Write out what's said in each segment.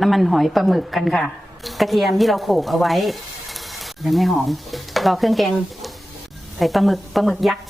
น้ำมันหอยปลาหมึกกันค่ะ กระเทียมที่เราโขลกเอาไว้ยังไม่หอม รอเครื่องแกงใส่ปลาหมึกปลาหมึกยักษ์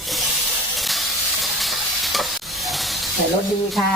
ใส่รสดีค่ะ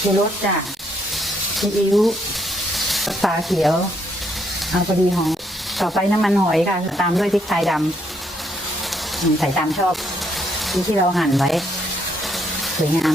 ชูรสจ้ะซีอิ๊วฝาเขียว เอาพอดีหอมต่อไปน้ำมันหอยค่ะ ตามด้วยพริกไทยดำใส่ตามชอบที่ที่เราหั่นไว้สวยงาม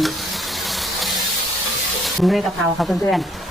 ด้วยกะเพราครับเพื่อนๆ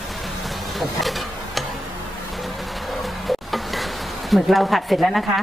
หมึกเราผัดเสร็จแล้วนะคะ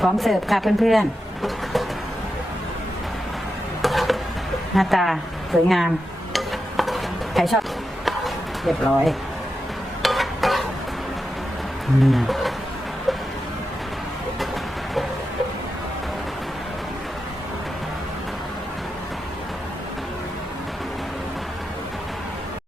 พร้อมเสิร์ฟค่ะเพื่อนๆ หน้าตาสวยงาม ใครชอบ เรียบร้อย อืม